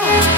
Woo!